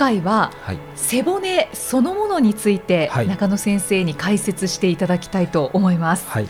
回は、はい、背骨そのものについて、はい、中野先生に解説していただきたいと思います。はい、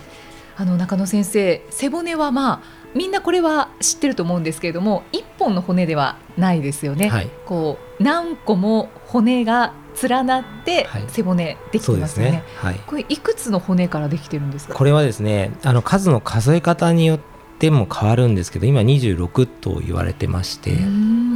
あの中野先生背骨はまあみんなこれは知ってると思うんですけれども一本の骨ではないですよね。はい、こう何個も骨が連なって背骨できてますよね。はい、ねこれいくつの骨からできてるんですか？これはですねあの数の数え方によっても変わるんですけど今26と言われてまして。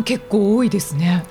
結構多いですね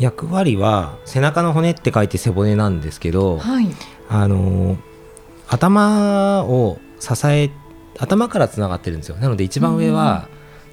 役割は背中の骨って書いて背骨なんですけど、はい、あの頭を支え頭からつながってるんですよ。なので一番上は、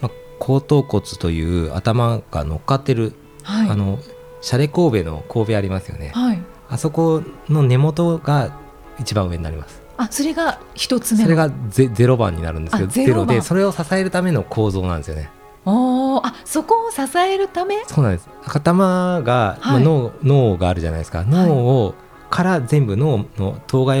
まあ、後頭骨という頭が乗っかってる、はい、あのシャレ神戸の神戸ありますよね、はい、あそこの根元が一番上になります。あそれが一つ目それがゼゼロ番になるんですけどゼロでそれを支えるための構造なんですよねおあそこを支えるため？そうなんです。頭が、はい、まあ、脳脳があるじゃないですか。脳を、から全部脳の当該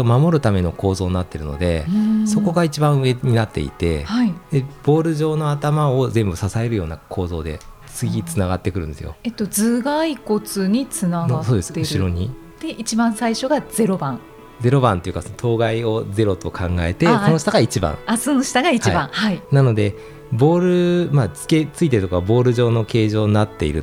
を守るための構造になっているのでそこが一番上になっていて、はい、でボール状の頭を全部支えるような構造で次つながってくるんですよ。えっと頭蓋骨につながってる。後ろに。で一番最初がゼロ番ゼロ番っていうか当該をゼロと考えてその下が一番。あその下が一番、はい、はい、なのでボール、まあ、つけついてるとかボール状の形状になっている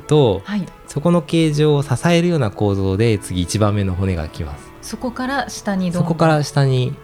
と、はい、そこの形状を支えるような構造で次1番目の骨がきます。そこから下にそこから下に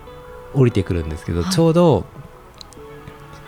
降りてくるんですけど、はい、ちょうど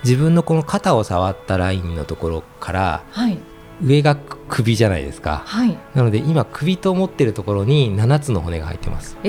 自分のこの肩を触ったラインのところから、はい、上が首じゃないですか、はい、なので今首と思ってるところに7つの骨が入ってます。え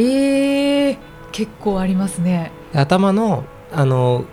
ー、結構ありますね。頭のあの、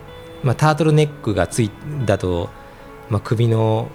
まあ、タートルネックがついだと、まあ、首の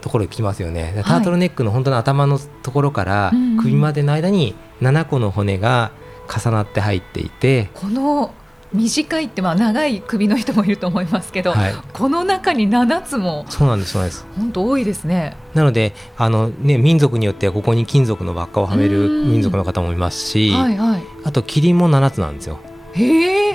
ところにきますよね、タートルネックの本当の頭のところから首までの間に7個の骨が重なって入っていて。この短いってまあ長い首の人もいると思いますけど、はい、この中に7つもそうなんですそうなんです。本当多いですね。なのであの、ね、民族によってはここに金属の輪っかをはめる民族の方もいますし、はいはい、あとキリンも7つなんですよ。へえ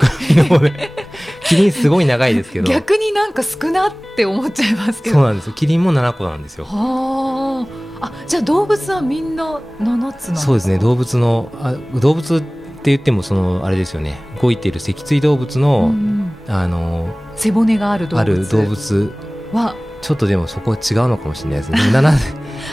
キリンすごい長いですけど。逆になんか少なって思っちゃいますけど。そうなんですキリンも7個なんですよ。はあ。じゃあ動物はみんな7つなんそうですね。動物のあ動物って言ってもそのあれですよね動いている脊椎動物の、あの背骨がある動物ある動物はちょっとでもそこは違うのかもしれないですね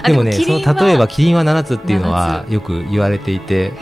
でもねその例えばキリンは7つっていうのはよく言われていて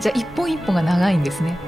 じゃあ一本一本が長いんですね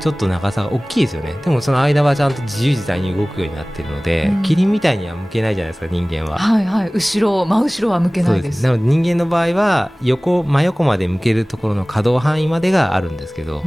ちょっと長さが大きいですよね。でもその間はちゃんと自由自在に動くようになってるので、うん、キリンみたいには向けないじゃないですか人間は。はいはい。後ろ真後ろは向けないです。なので人間の場合は横真横まで向けるところの可動範囲までがあるんですけど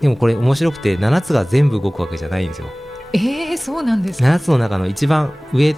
でもこれ面白くて7つが全部動くわけじゃないんですよ。えー、そうなんですか？7つの中の一番上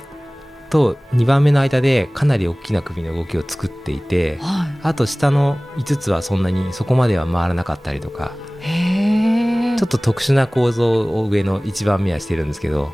と2番目の間でかなり大きな首の動きを作っていて、はい、あと下の5つはそんなにそこまでは回らなかったりとかちょっと特殊な構造を上の1番目はしてるんですけど。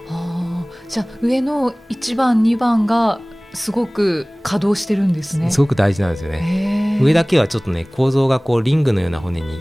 じゃあ上の1番2番がすごく稼働してるんですね。すごく大事なんですよね。上だけはちょっとね構造がこうリングのような骨に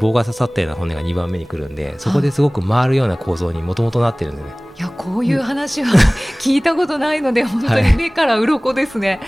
棒が刺さったような骨が2番目にくるんでそこですごく回るような構造にもともとなってるんでね。いやこういう話は 聞いたことないので、うん、本当に目から鱗ですね、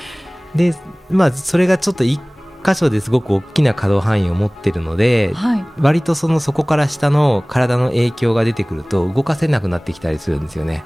はい、でまあそれがちょっと一箇所ですごく大きな可動範囲を持ってるので、はい、割とそのそこから下の体の影響が出てくると動かせなくなってきたりするんですよね。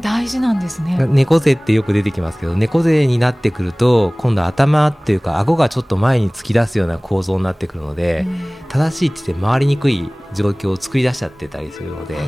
大事なんですね猫背ってよく出てきますけど猫背になってくると今度頭っていうか顎がちょっと前に突き出すような構造になってくるので正しい位置で回りにくい状況を作り出しちゃってたりするので。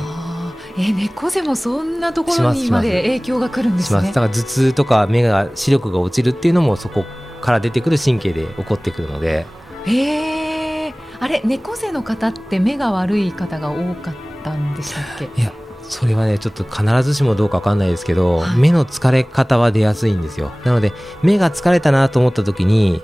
え猫背もそんなところにまで影響がくるんですね。だから頭痛とか目が視力が落ちるっていうのもそこから出てくる神経で起こってくるので。えー、あれ猫背の方って目が悪い方が多かったんでしたっけ？いやそれはねちょっと必ずしもどうか分かんないですけど、はい、目の疲れ方は出やすいんですよ。なので目が疲れたなと思った時に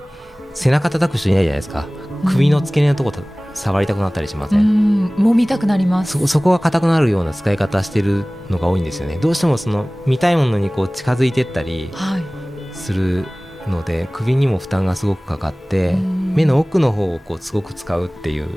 背中叩く人いないじゃないですか。首の付け根のとこ触りたくなったりしません？揉みたくなります。そそこが硬くなるような使い方してるのが多いんですよね。どうしてもその見たいものにこう近づいてったりするので、はい、首にも負担がすごくかかって目の奥の方をこうすごく使うっていう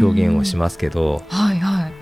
表現をしますけど。はいはい。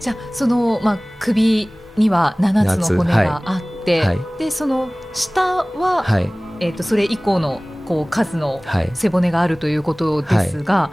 じゃあその、まあ、首には7つの骨があって、はい、でその下は、はい、えーと、それ以降のこう数の背骨があるということですが、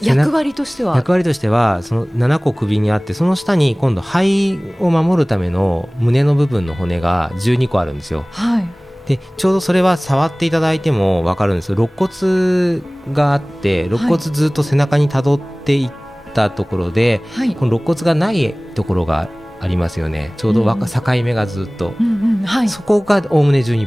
役割としては？役割としてはその7個首にあってその下に今度肺を守るための胸の部分の骨が12個あるんですよ。はい、でちょうどそれは触っていただいても分かるんです。肋骨があって肋骨ずっと背中にたどっていったところで、はい、この肋骨がないところがありますよね。ちょうど境目がずっと、うん。うんはい、そこがおおむね12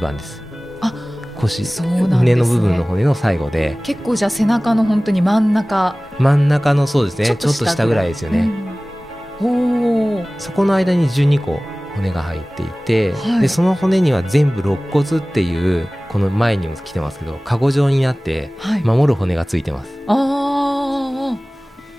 番です。腰、ね、胸の部分の骨の最後で。結構じゃあ背中の本当に真ん中。真ん中のそうですね。ちょっと下ぐらい。ですよね、うん、そこの間に12個骨が入っていて、はい、でその骨には全部肋骨っていうこの前にも来てますけどカゴ状になって守る骨がついてます、はい、ああ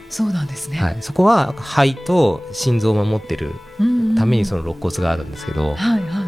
そうなんですね、はい、そこは肺と心臓を守ってるためにその肋骨があるんですけど、はいは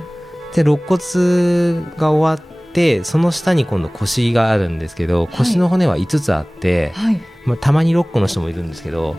い、で肋骨が終わってその下に今度腰があるんですけど腰の骨は5つあって、はい、まあ、たまに6個の人もいるんですけど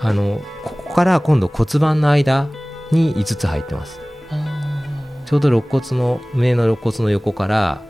あのここから今度骨盤の間に5つ入ってます。ちょうど肋骨の上の肋骨の横から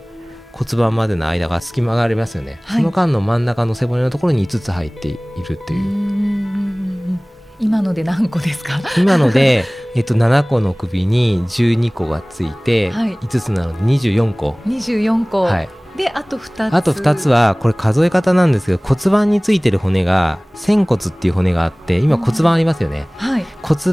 骨盤までの間が隙間がありますよね、はい、その間の真ん中の背骨のところに5つ入っているという。今ので何個ですか？今ので えっと、7個の首に12個がついて、はい、5つなので24個。24個、はい、であと2つ。あと2つはこれ数え方なんですけど骨盤についてる骨が仙骨っていう骨があって今骨盤ありますよね、はい、骨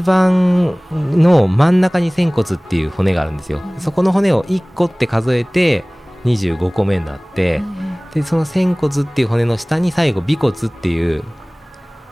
盤の真ん中に仙骨っていう骨があるんですよ、うん、そこの骨を1個って数えて25個目になって、うん、でその仙骨っていう骨の下に最後尾骨っていう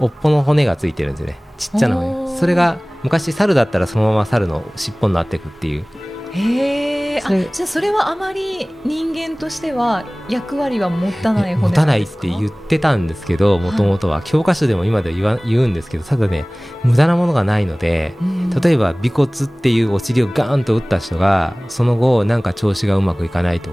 尾っぽの骨がついてるんですよね。ちっちゃな骨。それが昔猿だったらそのまま猿の尻尾になっていくっていう。へえじゃあそれはあまり人間としては役割は持たない骨持たないって言ってたんですけどもともとは、教科書でも今では言うんですけどただね無駄なものがないので、例えば尾骨っていうお尻をガーンと打った人がその後なんか調子がうまくいかないと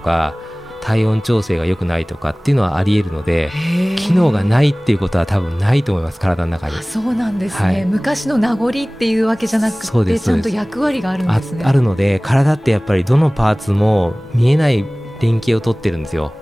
か体温調整が良くないとかっていうのはありえるので機能がないっていうことは多分ないと思います体の中に。そうなんですね、はい、昔の名残っていうわけじゃなくてちゃんと役割があるんですね。あるので体ってやっぱりどのパーツも見えない電気を取ってるんですよ。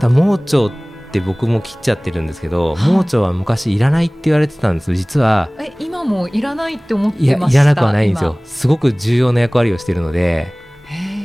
だ盲腸って僕も切っちゃってるんですけど、盲腸は昔いらないって言われてたんです実はえ今もいらないって思ってました？いやいらなくはないんですよ。すごく重要な役割をしているので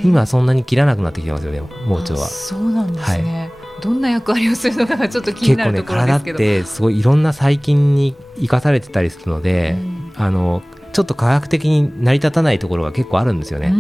今そんなに切らなくなってきてますよね盲腸は。そうなんですね、はい、どんな役割をするのかがちょっと気になるところですけど、ね、体ってすごいいろんな細菌に生かされてたりするので、うん、あのちょっと科学的に成り立たないところが結構あるんですよね。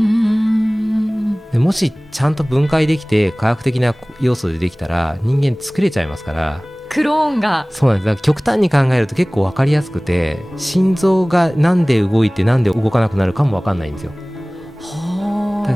でもしちゃんと分解できて科学的な要素でできたら人間作れちゃいますから。クローンが。そうなんです。極端に考えると結構分かりやすくて心臓がなんで動いてなんで動かなくなるかも分かんないんですよ。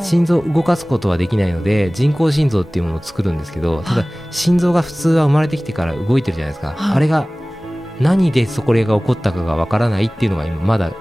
心臓を動かすことはできないので人工心臓っていうものを作るんですけどただ心臓が普通は生まれてきてから動いてるじゃないですか、はい、あれが何でそこが起こったかがわからないっていうのが今まだ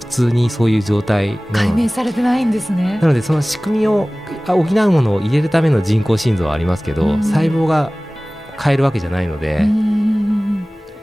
普通にそういう状態解明されてないんですね。なのでその仕組みを補うものを入れるための人工心臓はありますけど細胞が変えるわけじゃないので。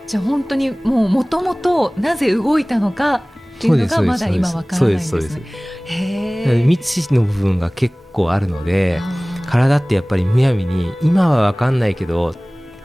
じゃあ本当にもうもともとなぜ動いたのかっていうのがまだ今わからないんですね。未知の部分が結構あるので体ってやっぱりむやみに今は分かんないけど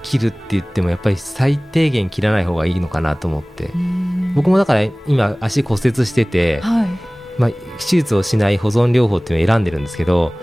切るって言ってもやっぱり最低限切らない方がいいのかなと思って。僕もだから今足骨折してて、はい、まあ、手術をしない保存療法っていうのを選んでるんですけど、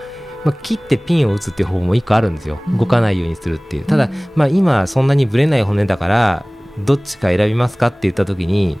まあ、切ってピンを打つっていう方法も1個あるんですよ。動かないようにするっていう、ただ、まあ、今そんなにぶれない骨だからどっちか選びますかって言った時に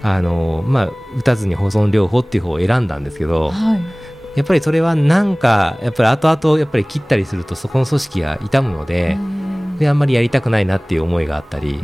あのまあ、打たずに保存療法っていう方を選んだんですけど、はい、やっぱりそれはなんかやっぱり後々やっぱり切ったりするとそこの組織が痛むのでであんまりやりたくないなっていう思いがあったり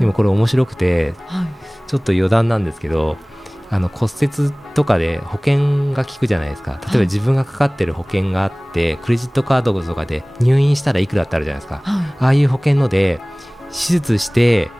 でもこれ面白くて、はい、ちょっと余談なんですけどあの骨折とかで保険が効くじゃないですか。例えば自分がかかってる保険があって、はい、クレジットカードとかで入院したらいくらってあるじゃないですか、はい、ああいう保険ので手術して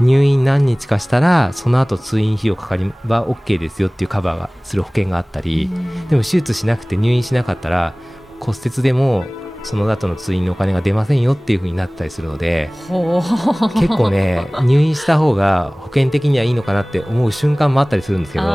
入院何日かしたらその後通院費用かかりは OK ですよっていうカバーがする保険があったりでも手術しなくて入院しなかったら骨折でもその後の通院のお金が出ませんよっていうふうになったりするので結構ね入院した方が保険的にはいいのかなって思う瞬間もあったりするんですけど。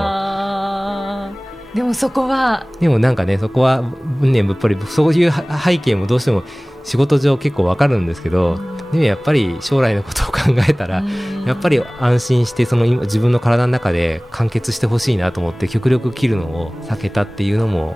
でもそこはでもなんかねそこはねやっぱりそういう背景もどうしても仕事上結構わかるんですけど、でもやっぱり将来のことを考えたら、やっぱり安心してその今自分の体の中で完結してほしいなと思って極力切るのを避けたっていうのも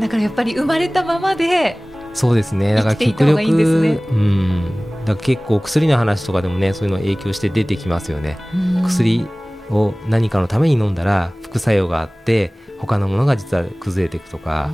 だからやっぱり生まれたままでそうですね。だから極力いい、ね、うん。だから結構薬の話とかでもねそういうの影響して出てきますよね。薬を何かのために飲んだら副作用があって他のものが実は崩れていくとか。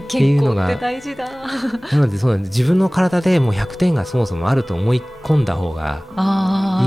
っていうのが大事だ。なのでそうなんです自分の体でもう100点がそもそもあると思い込んだ方が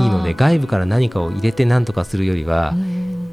いいので外部から何かを入れて何とかするよりは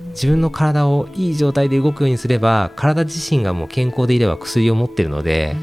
自分の体をいい状態で動くようにすれば体自身がもう健康でいれば薬を持ってるので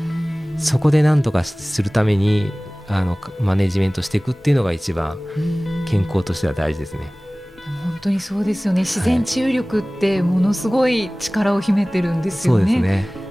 そこで何とかするためにあのマネジメントしていくっていうのが一番健康としては大事ですね。本当にそうですよね。自然治癒力ってものすごい力を秘めてるんですよね。はい、そうですね。あ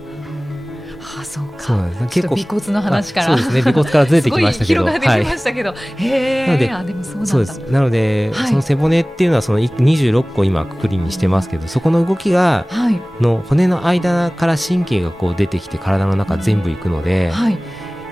そうか。そうなんです、ね、結構尾骨の話から、そうですね。尾骨からずれてきましたけど。広がってきましたけど、はい、へえなのであでもそうです。なので、はい、その背骨っていうのはその26個今くくりにしてますけどそこの動きが、はい、の骨の間から神経がこう出てきて体の中全部いくので、はい、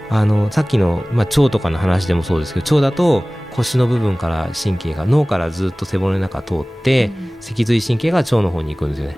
あのさっきの、まあ、腸とかの話でもそうですけど腸だと腰の部分から神経が脳からずっと背骨の中通って、うん、脊髄神経が腸の方に行くんですよね。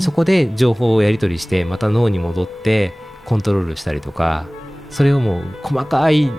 そこで情報をやり取りしてまた脳に戻ってコントロールしたりとかそれをもう細かい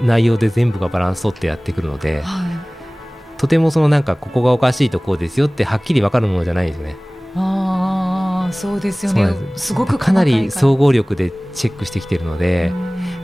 内容で全部がバランス取ってやってくるので、はい、とてもそのなんかここがおかしいとこうですよってはっきり分かるものじゃないですね。あそうですよね。す。ごくかなり総合力でチェックしてきているので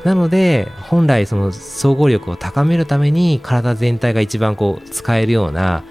なので本来その総合力を高めるために体全体が一番こう使えるような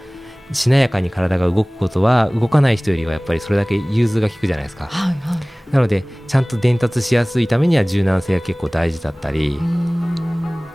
しなやかに体が動くことは動かない人よりはやっぱりそれだけ融通が利くじゃないですか、はいはい、なのでちゃんと伝達しやすいためには柔軟性が結構大事だったり。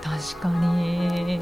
確かに。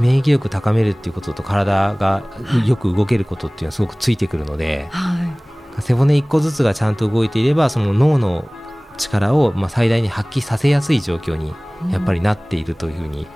免疫力高めるっていうことと体がよく動けることっていうのはすごくついてくるので、はい、背骨1個ずつがちゃんと動いていればその脳の力をまあ最大に発揮させやすい状況にやっぱりなっているというふうに、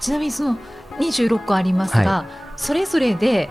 ちなみにその26個ありますが、はい、それぞれで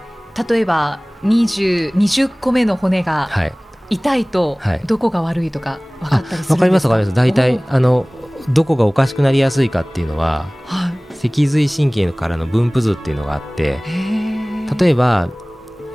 例えば 20, 20個目の骨が痛いとどこが悪いとか分かったりするんですか、かります分かります。大体あのどこがおかしくなりやすいかっていうのは、はい、脊髄神経からの分布図っていうのがあって例えば、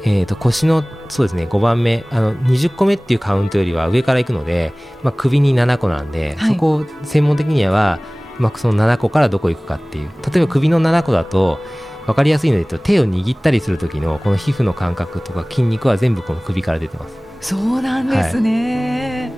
えーと、腰のそうですね5番目あの20個目っていうカウントよりは上からいくので、まあ、首に7個なんで、はい、そこを専門的にはまあ、その7個からどこ行くかっていう。例えば首の7個だと分かりやすいので言うと手を握ったりする時のこの皮膚の感覚とか筋肉は全部この首から出てます。そうなんですね、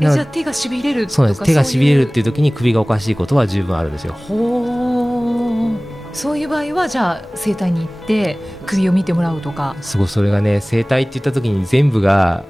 はい、じゃあ手がしびれるそうです。手がしびれるっていう時に首がおかしいことは十分あるんですよほうそういう場合はじゃあ整体に行って首を見てもらうとか。すごいそれがね整体って言った時に全部が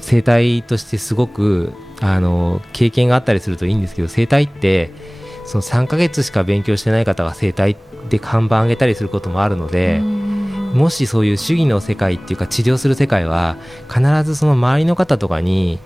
整体としてすごくあの経験があったりするといいんですけど整体ってその3ヶ月しか勉強してない方が整体で看板上げたりすることもあるのでもしそういう主義の世界っていうか治療する世界は必ずその周りの方とかに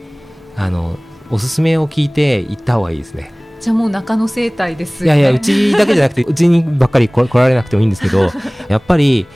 あのおすすめを聞いて行った方がいいですね。じゃあもう中野生態です、ね、いやいやうちだけじゃなくて うちにばっかり来られなくてもいいんですけど やっぱり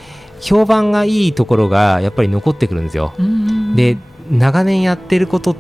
評判がいいところがやっぱり残ってくるんですよ。で長年やってること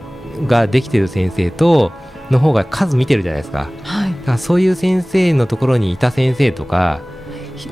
ができてる先生との方が数見てるじゃないですか,、はい、だからそういう先生のところにいた先生とか、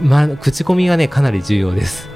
まあ、口コミがねかなり重要です。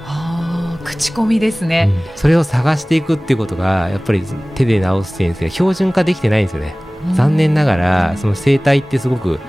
口コミですね、うん、それを探していくっていうことがやっぱり手で治す先生標準化できてないんですよね。残念ながらその生態ってすごく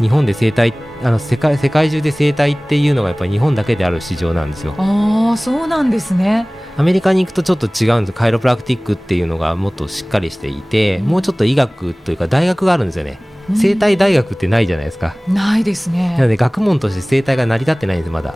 日本で生態あの世界世界中で生態っていうのがやっぱり日本だけである市場なんですよ。ああそうなんですねアメリカに行くとちょっと違うんですカイロプラクティックっていうのがもっとしっかりしていて、うん、もうちょっと医学というか大学があるんですよね、うん、生体大学ってないじゃないですか。ないですね。なので学問として生体が成り立ってないんですまだ。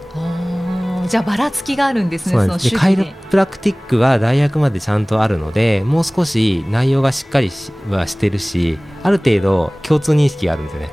じゃあばらつきがあるんですねそのカイロプラクティックは大学までちゃんとあるのでもう少し内容がしっかりはしてるしある程度共通認識があるんですよね。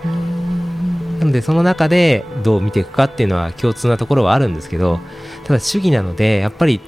なのでその中でどう見ていくかっていうのは共通なところはあるんですけどただ主義なのでやっぱり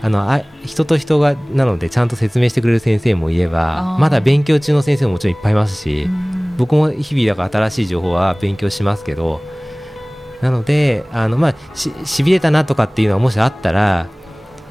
あのあ人と人がなのでちゃんと説明してくれる先生もいればまだ勉強中の先生ももちろんいっぱいいますし僕も日々だから新しい情報は勉強しますけどなのであの、まあ、ししびれたなとかっていうのはもしあったら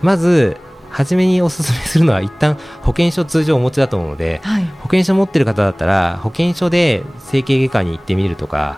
まず初めにおすすめするのは一旦保険証通常お持ちだと思うので、はい、保険証持ってる方だったら保険証で整形外科に行ってみるとか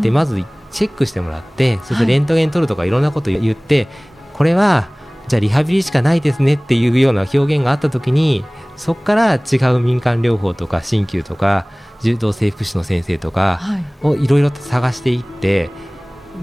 でまずチェックしてもらってそしてレントゲン取るとかいろんなこと言って、はい、これはじゃあリハビリしかないですねっていうような表現があった時にそこから違う民間療法とか鍼灸とか柔道整復師の先生とかをいろいろと探していって、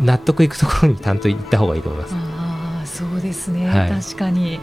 納得いくところにちゃんと行った方がいいと思います。あそうですね、はい、確かに。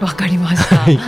わかりました。はい、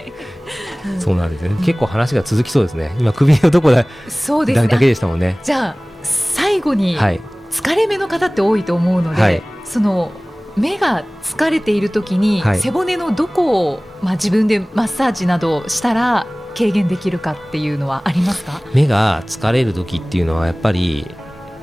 そうなんですね、結構話が続きそうですね。今首のとこだそうです、ね、だけでしたもんね。じゃあ最後に疲れ目の方って多いと思うので、はい、その目が疲れている時に、背骨のどこをまあ自分でマッサージなどしたら軽減できるかっていうのはありますか？目が疲れる時っていうのはやっぱり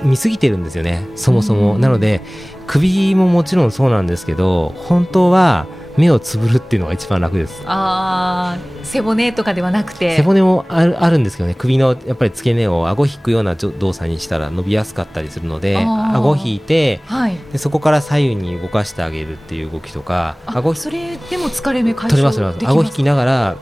見すぎてるんですよねそもそも。なので首ももちろんそうなんですけど本当は目をつぶるっていうのが一番楽です。あ背骨とかではなくて。背骨もあるあるんですけどね。首のやっぱり付け根を顎引くような動作にしたら伸びやすかったりするので顎引いて、はい、でそこから左右に動かしてあげるっていう動きとか顎それでも疲れ目解消できます？顎引きながら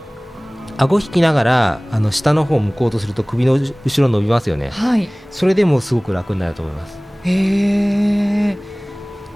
顎引きながらあの下の方を向こうとすると首の後ろ伸びますよね、はい、それでもすごく楽になると思います。へえ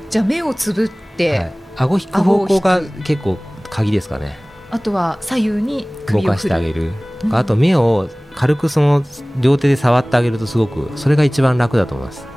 じゃあ目をつぶって、はい、顎引く方向が結構鍵ですかね。あとは左右に動かしてあげる、うん、あと目を軽くその両手で触ってあげるとすごくそれが一番楽だと思います。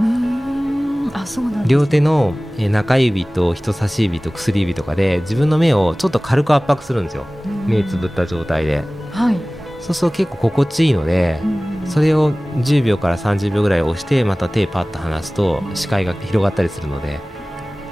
あそうなん、ね、両手の中指と人差し指と薬指とかで自分の目をちょっと軽く圧迫するんですよ。目つぶった状態で、はい、そうすると結構心地いいので、それを10秒から30秒ぐらい押してまた手パッと離すと視界が広がったりするので、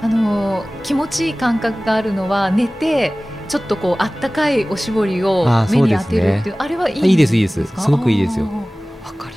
あの気持ちいい感覚があるのは寝てちょっとこうあったかいおしぼりを目に当てるっていうあ、ね、れはいいいいですいいです。すごくいいですよ。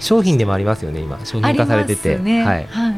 商品でもありますよね今。商品化されてて、ね、はい、はい。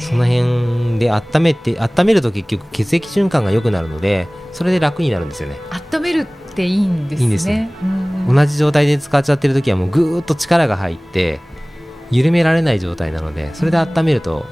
その辺で温めて温めると結局血液循環が良くなるのでそれで楽になるんですよね。温めるっていいんですね。いいんですね、同じ状態で使っちゃってる時はもうぐーっと力が入って緩められない状態なのでそれで温めると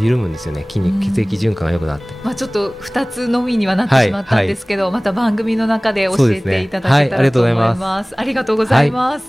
緩むんですよね。筋肉血液循環が良くなって、まあ、ちょっと2つのみにはなってしまったんですけど、はい。はい、また番組の中で教えていただけたらと思います、ありがとうございます、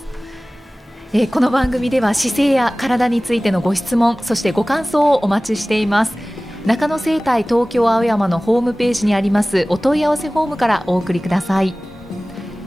えー、この番組では姿勢や体についてのご質問そしてご感想をお待ちしています。中野生態東京青山のホームページにありますお問い合わせフォームからお送りください。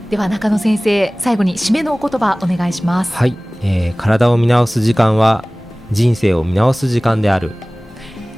では中野先生最後に締めのお言葉お願いします。はい、えー、体を見直す時間は人生を見直す時間である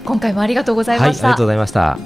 今回もありがとうございました、はい、ありがとうございました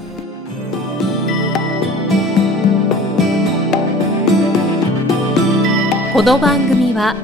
この番組は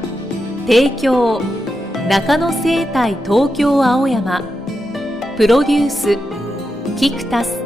提供中野生態東京青山プロデュースキクタス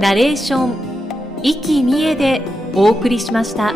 ナレーション生きみえでお送りしました。